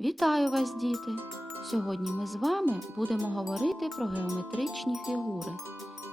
Вітаю вас, діти! Сьогодні ми з вами будемо говорити про геометричні фігури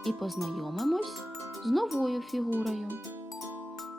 і познайомимось з новою фігурою.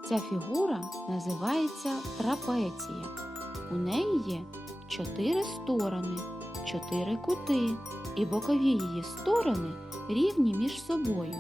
Ця фігура називається трапеція. У неї є чотири сторони, чотири кути, і бокові її сторони рівні між собою.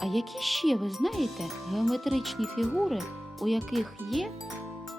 А які ще ви знаєте геометричні фігури, у яких є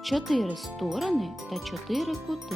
чотири сторони та чотири кути.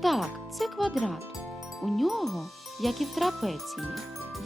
Так, це квадрат. У нього, як і в трапеції,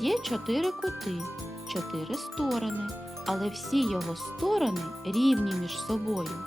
є чотири кути, чотири сторони, але всі його сторони рівні між собою.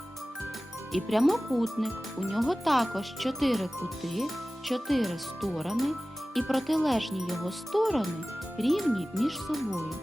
І прямокутник у нього також чотири кути, чотири сторони, і протилежні його сторони рівні між собою.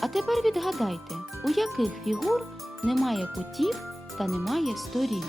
А тепер відгадайте, у яких фігур немає кутів та немає сторін.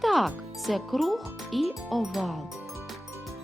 Так, це круг і овал.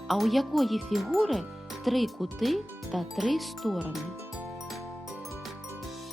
А у якої фігури три кути та три сторони?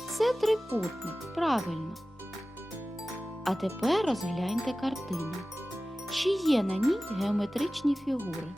Це трикутник, правильно. А тепер розгляньте картину. Чи є на ній геометричні фігури?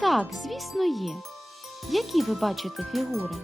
Так, звісно, є. Які ви бачите фігури?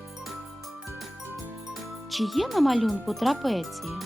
Чи є на малюнку трапеція?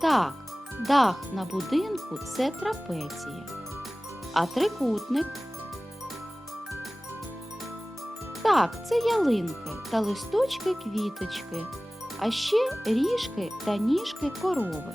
Так, дах на будинку це трапеція. А трикутник? Так, це ялинки та листочки квіточки, а ще ріжки та ніжки корови.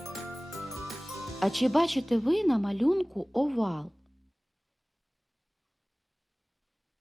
А чи бачите ви на малюнку овал?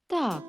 Так,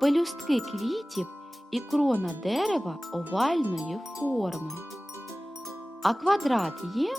пелюстки квітів і крона дерева овальної форми. А квадрат є?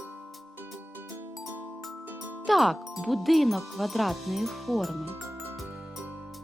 Так, будинок квадратної форми.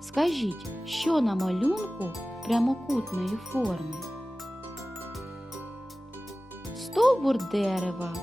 Скажіть, що на малюнку прямокутної форми? Стовбур дерева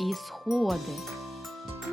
і сходи.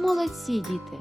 Молодці, діти!